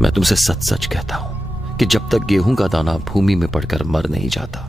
मैं तुमसे सच सच कहता हूँ कि जब तक गेहूँ का दाना भूमि में पड़कर मर नहीं जाता,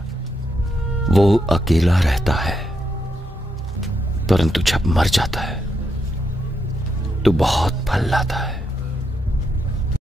वो अकेला रहता है। परंतु जब मर जाता है तो बहुत फल लाता है।